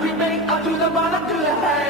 we make, I do the bottom, do the head.